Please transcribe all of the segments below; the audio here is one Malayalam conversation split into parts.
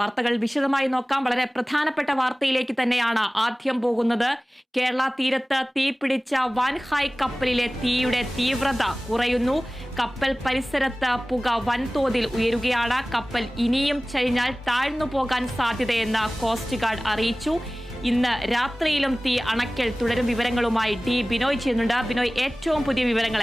വാർത്തകൾ വിശദമായി നോക്കാം. വളരെ പ്രധാനപ്പെട്ട വാർത്തയിലേക്ക് തന്നെയാണ് ആദ്യം പോകുന്നത്. കേരള തീരത്ത് തീ പിടിച്ച വൻ ഹൈ കപ്പലിലെ തീയുടെ തീവ്രത കുറയുന്നു. കപ്പൽ പരിസരത്ത് പുക വൻതോതിൽ ഉയരുകയാണ്. കപ്പൽ ഇനിയും ചരിഞ്ഞാൽ താഴ്ന്നു പോകാൻ സാധ്യതയെന്ന് കോസ്റ്റ് ഗാർഡ് അറിയിച്ചു. ഇന്ന് രാത്രിയിലും തീ അണക്കൽ തുടരും വിവരങ്ങളുമായി ഡി ബിനോയ് ചെയ്യുന്നുണ്ട്. ബിനോയ് ഏറ്റവും പുതിയ വിവരങ്ങൾ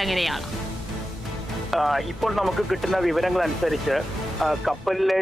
എങ്ങനെയാണ്? ഇപ്പോൾ നമുക്ക് കിട്ടുന്ന വിവരങ്ങൾ അനുസരിച്ച് കപ്പലിലെ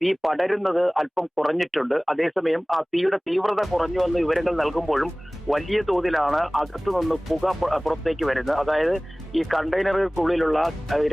തീ പടരുന്നത് അല്പം കുറഞ്ഞിട്ടുണ്ട്. അതേസമയം ആ തീയുടെ തീവ്രത കുറഞ്ഞു എന്ന് വിവരങ്ങൾ നൽകുമ്പോഴും വലിയ തോതിലാണ് അകത്തു നിന്ന് പുക പുറത്തേക്ക് വരുന്നത്. അതായത് ഈ കണ്ടെയ്നറുകൾക്കുള്ളിലുള്ള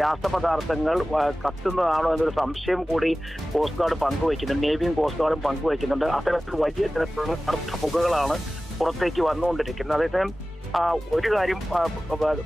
രാസപദാർത്ഥങ്ങൾ കത്തുന്നതാണോ എന്നൊരു സംശയം കൂടി കോസ്റ്റ് ഗാർഡ് പങ്കുവയ്ക്കുന്നുണ്ട്. നേവിയും കോസ്റ്റ് ഗാർഡും പങ്കുവയ്ക്കുന്നുണ്ട്. അത്തരത്തിൽ വലിയ തരത്തിലുള്ള പുകകളാണ് പുറത്തേക്ക് വന്നുകൊണ്ടിരിക്കുന്നത്. അതേസമയം ഒരു കാര്യം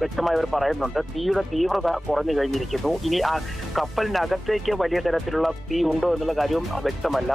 വ്യക്തമായി അവർ പറയുന്നുണ്ട്. തീയുടെ തീവ്രത കുറഞ്ഞു കഴിഞ്ഞിരിക്കുന്നു. ഇനി ആ കപ്പലിനകത്തേക്ക് വലിയ തരത്തിലുള്ള തീ ഉണ്ടോ എന്നുള്ള കാര്യവും വ്യക്തമല്ല.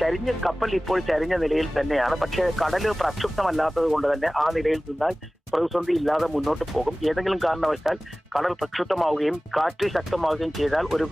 ചരിഞ്ഞ കപ്പൽ ഇപ്പോൾ ചരിഞ്ഞ നിലയിൽ തന്നെയാണ്. പക്ഷേ കടൽ പ്രക്ഷുബ്ധമല്ലാത്തത് കൊണ്ട് തന്നെ ആ നിലയിൽ നിന്നാൽ പ്രതിസന്ധി ഇല്ലാതെ മുന്നോട്ട് പോകും. ഏതെങ്കിലും കാരണവശാൽ കടൽ പ്രക്ഷുബ്ധമാവുകയും കാറ്റ് ശക്തമാവുകയും ചെയ്താൽ ഒരു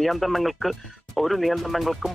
നിയന്ത്രണങ്ങൾക്ക് ഒരു നിയന്ത്രണങ്ങൾക്കും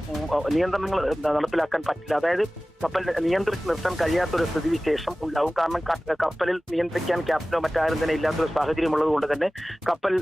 നിയന്ത്രണങ്ങൾ നടപ്പിലാക്കാൻ പറ്റില്ല. അതായത് കപ്പൽ നിയന്ത്രിച്ച് നിർത്താൻ കഴിയാത്തൊരു സ്ഥിതിവിശേഷം ഉണ്ടാവും. കാരണം കപ്പലിൽ നിയന്ത്രിക്കാൻ ക്യാപ്റ്റനോ മറ്റാരും തന്നെ ഇല്ലാത്തൊരു സാഹചര്യം ഉള്ളത് കൊണ്ട് തന്നെ കപ്പൽ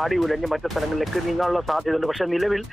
ആടി ഉലഞ്ഞ് മറ്റു സ്ഥലങ്ങളിലേക്ക് നീങ്ങാനുള്ള സാധ്യതയുണ്ട്. പക്ഷെ നിലവിൽ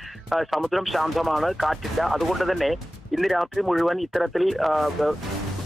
സമുദ്രം ശാന്തമാണ് കാറ്റില്ല. അതുകൊണ്ട് തന്നെ ഇന്ന് രാത്രി മുഴുവൻ ഇത്തരത്തിൽ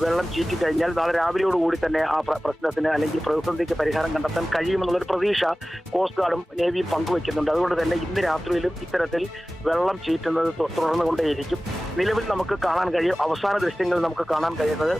വെള്ളം ചീറ്റി കഴിഞ്ഞാൽ നാളെ രാവിലെയോടുകൂടി തന്നെ ആ പ്ര- പ്രശ്നത്തിന് അല്ലെങ്കിൽ പ്രതിസന്ധിക്ക് പരിഹാരം കണ്ടെത്താൻ കഴിയുമെന്നുള്ളൊരു പ്രതീക്ഷ കോസ്റ്റ് ഗാർഡും നേവിയും പങ്കുവയ്ക്കുന്നുണ്ട് അതുകൊണ്ട് തന്നെ ഇന്ന് രാത്രിയിലും ഇത്തരത്തിൽ വെള്ളം ചീറ്റുന്നത് തുടർന്നുകൊണ്ടേയിരിക്കും. നിലവിൽ നമുക്ക് കാണാൻ കഴിയും അവസാന ദൃശ്യങ്ങൾ നമുക്ക് കാണാൻ കഴിയുന്നത്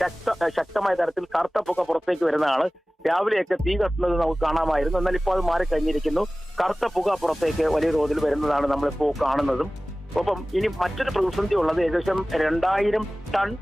ശക്ത ശക്തമായ തരത്തിൽ കറുത്ത പുറത്തേക്ക് വരുന്നതാണ്. രാവിലെയൊക്കെ തീ കത്തുന്നത് നമുക്ക് കാണാമായിരുന്നു. എന്നാൽ ഇപ്പോൾ അത് മാറിക്കഴിഞ്ഞിരിക്കുന്നു. കറുത്ത പുക പുറത്തേക്ക് വലിയ തോതിൽ വരുന്നതാണ് നമ്മളിപ്പോൾ കാണുന്നതും. ഒപ്പം ഇനി മറ്റൊരു പ്രതിസന്ധി ഉള്ളത് ഏകദേശം രണ്ടായിരം ടൺ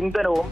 ഇന്ധനവും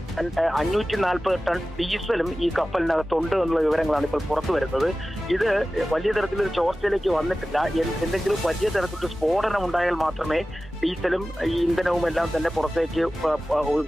അഞ്ഞൂറ്റി നാൽപ്പത് ടൺ ഡീസലും ഈ കപ്പലിനകത്തുണ്ട് എന്നുള്ള വിവരങ്ങളാണ് ഇപ്പോൾ പുറത്തു വരുന്നത്. ഇത് വലിയ തരത്തിലൊരു ചോർച്ചയിലേക്ക് വന്നിട്ടില്ല. എന്തെങ്കിലും വലിയ തരത്തിലൊരു സ്ഫോടനം ഉണ്ടായാൽ മാത്രമേ ഡീസലും ഈ ഇന്ധനവും എല്ലാം തന്നെ പുറത്തേക്ക്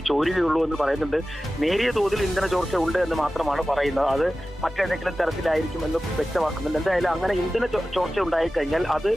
ചോരുകയുള്ളൂ എന്ന് പറയുന്നുണ്ട്. നേരിയ തോതിൽ ഇന്ധന ചോർച്ച ഉണ്ട് എന്ന് മാത്രമാണ് പറയുന്നത്. അത് മറ്റേതെങ്കിലും തരത്തിലായിരിക്കും എന്ന് വ്യക്തമാക്കുന്നുണ്ട്. എന്തായാലും അങ്ങനെ ഇന്ധന ചോർച്ച ഉണ്ടായിക്കഴിഞ്ഞാൽ അത്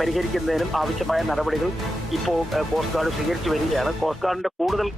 പരിഹരിക്കുന്നതിനും ആവശ്യമായ നടപടികൾ ഇപ്പോൾ കോസ്റ്റ് ഗാർഡ് സ്വീകരിച്ചു വരികയാണ്. കോസ്റ്റ് ഗാർഡിന്റെ കൂടുതൽ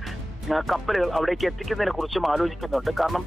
കപ്പലുകൾ അവിടേക്ക് എത്തിക്കുന്നതിനെ കുറിച്ചും ആലോചിക്കുന്നുണ്ട്. കാരണം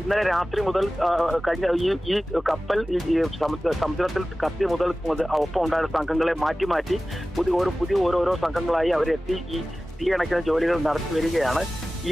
ഇന്നലെ രാത്രി മുതൽ കഴിഞ്ഞ ഈ ഈ കപ്പൽ സമുദ്രത്തിൽ കത്തി മുതൽ ഒപ്പം ഉണ്ടായിരുന്ന സംഘങ്ങളെ മാറ്റി മാറ്റി പുതിയ ഓരോ പുതിയ ഓരോരോ സംഘങ്ങളായി അവരെത്തി ഈ തീയണയ്ക്കുന്ന ജോലികൾ നടത്തി വരികയാണ്.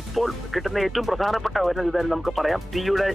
ഇപ്പോൾ കിട്ടുന്ന ഏറ്റവും പ്രധാനപ്പെട്ട ഒരു ഇതായി നമുക്ക് പറയാം. തീയുടെ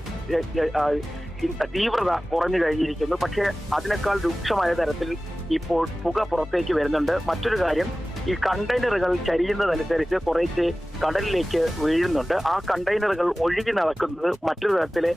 തീവ്രത കുറഞ്ഞു കഴിഞ്ഞിരിക്കുന്നു. പക്ഷേ അതിനേക്കാൾ രൂക്ഷമായ തരത്തിൽ ഇപ്പോൾ പുക പുറത്തേക്ക് വരുന്നുണ്ട്. മറ്റൊരു കാര്യം ഈ കണ്ടെയ്നറുകൾ ചരിയുന്നതനുസരിച്ച് കുറേശ്ശെ കടലിലേക്ക് വീഴുന്നുണ്ട്. ആ കണ്ടെയ്നറുകൾ ഒഴുകി നടക്കുന്നത് മറ്റൊരു തരത്തിലെ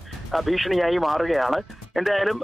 ഭീഷണിയായി മാറുകയാണ്. എന്തായാലും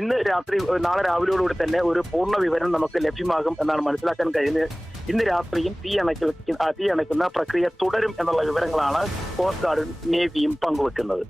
ഇന്ന് രാത്രി നാളെ രാവിലെയോടുകൂടി തന്നെ ഒരു പൂർണ വിവരം നമുക്ക് ലഭ്യമാകും എന്നാണ് മനസ്സിലാക്കാൻ കഴിയുന്നത് ഇന്ന് രാത്രിയും തീ അണയ്ക്ക തീ അണയ്ക്കുന്ന പ്രക്രിയ തുടരും എന്നുള്ള വിവരങ്ങളാണ് കോസ്റ്റ് ഗാർഡും നേവിയും പങ്കുവെക്കുന്നത്.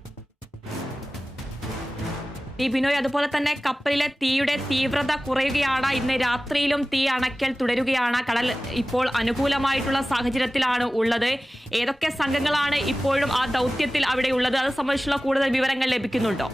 ഈ ബിനോയ് അതുപോലെ തന്നെ കപ്പലിലെ തീയുടെ തീവ്രത കുറയുകയാണ്. ഇന്ന് രാത്രിയിലും തീ അണയ്ക്കൽ തുടരുകയാണ്. കടൽ ഇപ്പോൾ അനുകൂലമായിട്ടുള്ള സാഹചര്യത്തിലാണ് ഉള്ളത്. ഏതൊക്കെ സംഘങ്ങളാണ് ഇപ്പോഴും ആ ദൗത്യത്തിൽ അവിടെ ഉള്ളത്? അത് സംബന്ധിച്ചുള്ള കൂടുതൽ വിവരങ്ങൾ ലഭിക്കുന്നുണ്ടോ?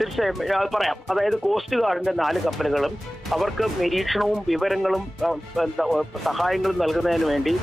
തീർച്ചയായും പറയാം. അതായത് കോസ്റ്റ് ഗാർഡിന്റെ നാല് കപ്പലുകളും അവർക്ക് നിരീക്ഷണവും വിവരങ്ങളും സഹായങ്ങളും നൽകുന്നതിന് വേണ്ടി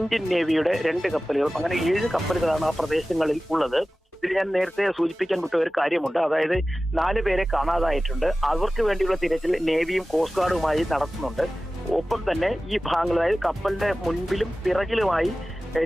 ഇന്ത്യൻ നേവിയുടെ രണ്ട് കപ്പലുകളും അങ്ങനെ ഏഴ് കപ്പലുകളാണ് ആ പ്രദേശങ്ങളിൽ ഉള്ളത്. ഇതിൽ ഞാൻ നേരത്തെ സൂചിപ്പിക്കാൻ വിട്ട ഒരു കാര്യമുണ്ട്. അതായത് നാല് പേരെ കാണാതായിട്ടുണ്ട്. അവർക്ക് വേണ്ടിയുള്ള തിരച്ചിൽ നേവിയും കോസ്റ്റ് ഗാർഡുമായി നടത്തുന്നുണ്ട്. ഒപ്പം തന്നെ ഈ അതായത് കപ്പലിന്റെ മുൻപിലും പിറകിലുമായി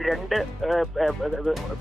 രണ്ട്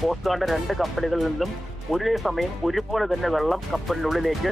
കോസ്റ്റ് ഗാർഡ് രണ്ട് കപ്പലുകളിൽ നിന്നും ഒരേ സമയം ഒരുപോലെ തന്നെ വെള്ളം കപ്പലിനുള്ളിലേക്ക്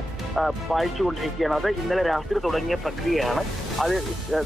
പായിച്ചുകൊണ്ടിരിക്കുകയാണ്. അത് ഇന്നലെ രാത്രി തുടങ്ങിയ പ്രക്രിയയാണ്. അത്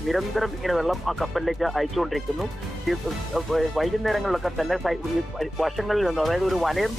നിരന്തരം ഇങ്ങനെ വെള്ളം ആ കപ്പലിലേക്ക് അയച്ചുകൊണ്ടിരിക്കുന്നു. വൈകുന്നേരങ്ങളിലൊക്കെ തന്നെ വശങ്ങളിൽ നിന്നും അതായത് ഒരു വലയം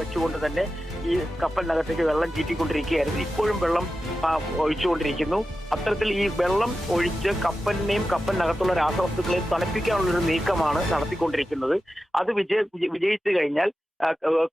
വെച്ചുകൊണ്ട് തന്നെ ഈ കപ്പലിനകത്തേക്ക് വെള്ളം ചീറ്റിക്കൊണ്ടിരിക്കുകയായിരുന്നു. ഇപ്പോഴും വെള്ളം ഒഴിച്ചുകൊണ്ടിരിക്കുന്നു. അത്തരത്തിൽ ഈ വെള്ളം ഒഴിച്ച് കപ്പലിനെയും കപ്പലിനകത്തുള്ള രാസവസ്തുക്കളെയും തണുപ്പിക്കാനുള്ള ഒരു നീക്കമാണ് നടത്തിക്കൊണ്ടിരിക്കുന്നത്. അത് വിജയ വിജ- വിജയിച്ചു കഴിഞ്ഞാൽ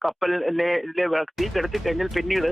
കപ്പലിനെ ഇതിലെ തീ കെടുത്തി കഴിഞ്ഞാൽ പിന്നീട്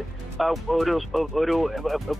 ഒരു ഒരു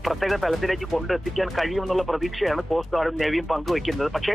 പ്രത്യേക തലത്തിലേക്ക് കൊണ്ടെത്തിക്കാൻ കഴിയുമെന്നുള്ള പ്രതീക്ഷയാണ് കോസ്റ്റ് ഗാർഡും നേവിയും പങ്കുവയ്ക്കുന്നത്. പക്ഷേ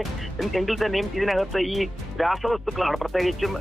എങ്കിൽ തന്നെയും ഇതിനകത്ത് ഈ രാസവസ്തുക്കളാണ്. പ്രത്യേകിച്ചും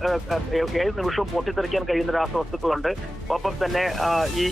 ഏത് നിമിഷവും പൊട്ടിത്തെറിക്കാൻ കഴിയുന്ന രാസവസ്തുക്കളുണ്ട്. ഒപ്പം തന്നെ ഈ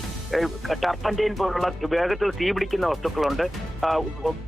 ടർപ്പന്റൈൻ പോലുള്ള വേഗത്തിൽ തീ പിടിക്കുന്ന വസ്തുക്കളുണ്ട്.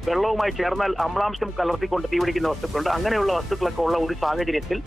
വെള്ളവുമായി ചേർന്നാൽ അമ്ലാംശം കലർത്തിക്കൊണ്ട് തീ പിടിക്കുന്ന വസ്തുക്കളുണ്ട്. അങ്ങനെയുള്ള വസ്തുക്കളൊക്കെ ഉള്ള ഒരു സാഹചര്യത്തിൽ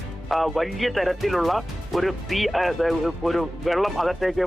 വലിയ തരത്തിലുള്ള ഒരു തീ ഒരു വെള്ളം അകത്തേക്ക്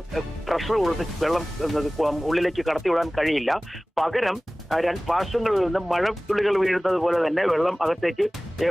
പ്രഷർ കൊടുത്ത് വെള്ളം ഉള്ളിലേക്ക് കടത്തിവിടാൻ കഴിയില്ല. പകരം പാർശ്വങ്ങളിൽ നിന്ന് മഴത്തുള്ളികൾ വീഴുന്നത് പോലെ തന്നെ വെള്ളം അകത്തേക്ക്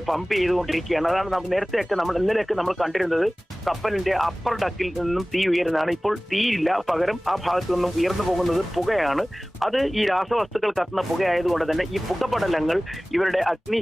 പമ്പ് ചെയ്തുകൊണ്ടിരിക്കുകയാണ്. അതാണ് നമ്മൾ നേരത്തെയൊക്കെ നമ്മൾ ഇന്നലെയൊക്കെ നമ്മൾ കണ്ടിരുന്നത്. കപ്പലിന്റെ അപ്പർ ഡക്കിൽ നിന്നും തീ ഉയരുന്നതാണ്. ഇപ്പോൾ തീയില്ല. പകരം ആ ഭാഗത്തു നിന്നും ഉയർന്നു പോകുന്നത് പുകയാണ്. അത് ഈ രാസവസ്തുക്കൾ കത്തുന്ന പുകയായതുകൊണ്ട് തന്നെ ഈ പുകപടലങ്ങൾ ഇവരുടെ അഗ്നി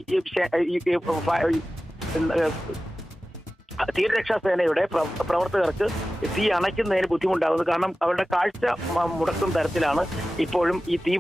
ഈ ശേ- ഈ- ഈ ഫ- ഈ- തീരരക്ഷാ സേനയുടെ പ്രവർത്തകർക്ക് തീ അണയ്ക്കുന്നതിന് ബുദ്ധിമുട്ടാകുന്നു കാരണം അവരുടെ കാഴ്ച മുടക്കും തരത്തിലാണ് ഇപ്പോഴും ഈ തീ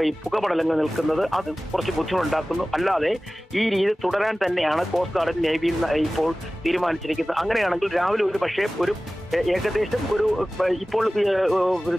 ഈ പുകപടലങ്ങൾ നിൽക്കുന്നത്. അത് കുറച്ച് ബുദ്ധിമുട്ടുണ്ടാക്കുന്നു. അല്ലാതെ ഈ രീതി തുടരാൻ തന്നെയാണ് കോസ്റ്റ് ഗാർഡും നേവിയും ഇപ്പോൾ തീരുമാനിച്ചിരിക്കുന്നത്. അങ്ങനെയാണെങ്കിൽ രാവിലെ ഒരു പക്ഷേ ഒരു ഏകദേശം ഒരു ഇപ്പോൾ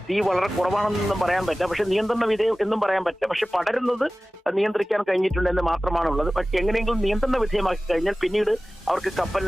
തീ വളരെ കുറവാണെന്നൊന്നും പറയാൻ പറ്റില്ല. പക്ഷെ നിയന്ത്രണ വിധേയം എന്നും പറയാൻ പറ്റില്ല. പക്ഷെ പടരുന്നത് നിയന്ത്രിക്കാൻ കഴിഞ്ഞിട്ടുണ്ടെന്ന് മാത്രമാണുള്ളത്. പക്ഷെ എങ്ങനെയെങ്കിലും നിയന്ത്രണ വിധേയമാക്കി കഴിഞ്ഞാൽ പിന്നീട് അവർക്ക് കപ്പൽ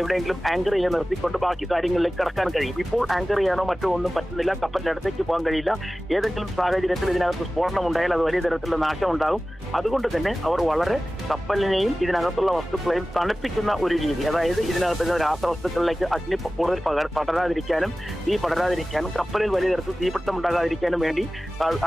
എവിടെയെങ്കിലും ആങ്കർ ചെയ്യാൻ നിർത്തിക്കൊണ്ട് ബാക്കി കാര്യങ്ങളിലേക്ക് കടക്കാൻ കഴിയും. ഇപ്പോൾ ആങ്കർ ചെയ്യാനോ മറ്റോ ഒന്നും പറ്റുന്നില്ല. കപ്പലിന്റെ അടുത്തേക്ക് പോകാൻ കഴിയില്ല. ഏതെങ്കിലും സാഹചര്യത്തിൽ ഇതിനകത്ത് സ്ഫോടനം ഉണ്ടായാൽ അത് വലിയ തരത്തിലുള്ള നാശം ഉണ്ടാകും. അതുകൊണ്ട് തന്നെ അവർ വളരെ കപ്പലിനെയും ഇതിനകത്തുള്ള വസ്തുക്കളെയും തണുപ്പിക്കുന്ന ഒരു രീതി. അതായത് ഇതിനകത്ത് രാസവസ്തുക്കളിലേക്ക് അഗ്നി കൂടുതൽ പടരാതിരിക്കാനും തീ പടരാതിരിക്കാനും കപ്പലിൽ വലിയ തരത്തിൽ തീപിടുത്തം ഉണ്ടാകാതിരിക്കാനും വേണ്ടി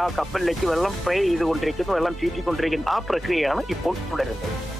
ആ കപ്പലിലേക്ക് വെള്ളം സ്പ്രേ ചെയ്തുകൊണ്ടിരിക്കുന്നു. വെള്ളം ചീറ്റിക്കൊണ്ടിരിക്കുന്നു. ആ പ്രക്രിയയാണ് ഇപ്പോൾ തുടരുന്നത്.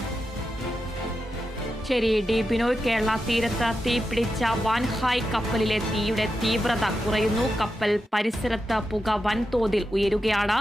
ശരി ഡി ബിനോയ് കേരള തീരത്ത് തീപിടിച്ച വാൻഹായ് കപ്പലിലെ തീയുടെ തീവ്രത കുറയുന്നു. കപ്പൽ പരിസരത്ത് പുക വൻതോതിൽ ഉയരുകയാണ്.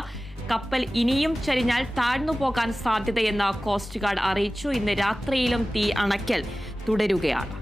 കപ്പൽ ഇനിയും ചരിഞ്ഞാൽ താഴ്ന്നു പോകാൻ സാധ്യതയെന്ന് കോസ്റ്റ് ഗാർഡ് അറിയിച്ചു. ഇന്ന് രാത്രിയിലും തീ അണയ്ക്കൽ തുടരുകയാണ്.